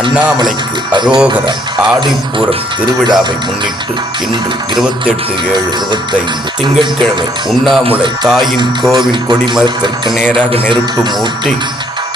அண்ணாமலைக்கு அரோகர ஆடிப்பூரம் திருவிழாவை முன்னிட்டு இன்று இருபத்தெட்டு ஏழு இருபத்தைந்து திங்கட்கிழமை உண்ணாமுலை தாயின் கோவில் கொடிமரத்திற்கு நேராக நெருப்பு மூட்டி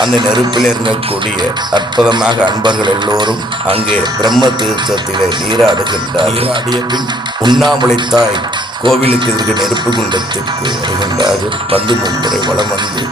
அந்த நெருப்பில் இறங்கக்கூடிய அற்புதமாக அன்பர்கள் எல்லோரும் அங்கே பிரம்ம தீர்த்தத்திலே நீராடுகின்றார் நீராடிய பின் உண்ணாமுலை தாய் கோவிலுக்கு எதிர்க்க நெருப்பு குண்டத்திற்கு வருகின்றார்கள். வந்து மும்முறை வலம் வந்து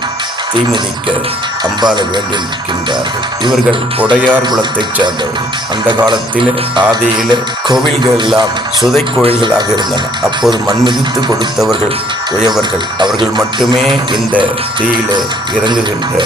தீமிதிக்க அம்பாலை வேண்டி நிற்கின்றார்கள். இவர்கள் உடையார் குலத்தைச் சார்ந்தவர்கள். அந்த காலத்திலே ஆதியிலே கோவில்கள் எல்லாம் சுதை கோயில்களாக இருந்தன. அப்போது மண்மிதித்து கொடுத்தவர்கள் உயவர்கள். அவர்கள் மட்டுமே இந்த தீயிலே இறங்குகின்ற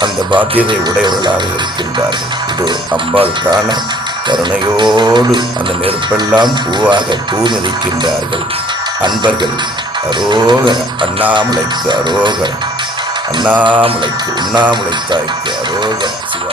அந்த பாக்கியதை உடையவர்களாக இருக்கின்றார்கள். இது அம்பாள் காண கருணையோடு அந்த நெருப்பெல்லாம் பூவாக பூ மிதிக்கின்றார்கள். அன்பர்கள் அரோகர அண்ணாமலைக்கு அரோகர. அண்ணாமலைக்கு உண்ணாமலை தாய்க்கு அரோக சிவா